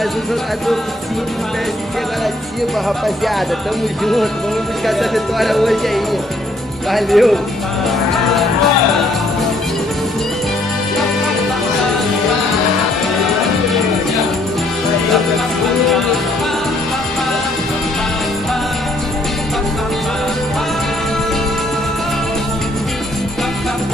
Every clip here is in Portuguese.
mais um jogador do time do PSG Guaratiba, rapaziada. Tamo junto, vamos buscar essa vitória hoje aí. Valeu!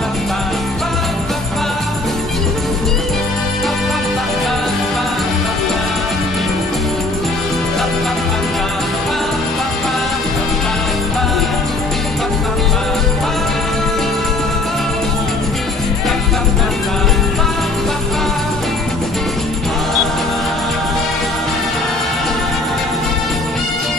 la paz.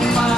my mind.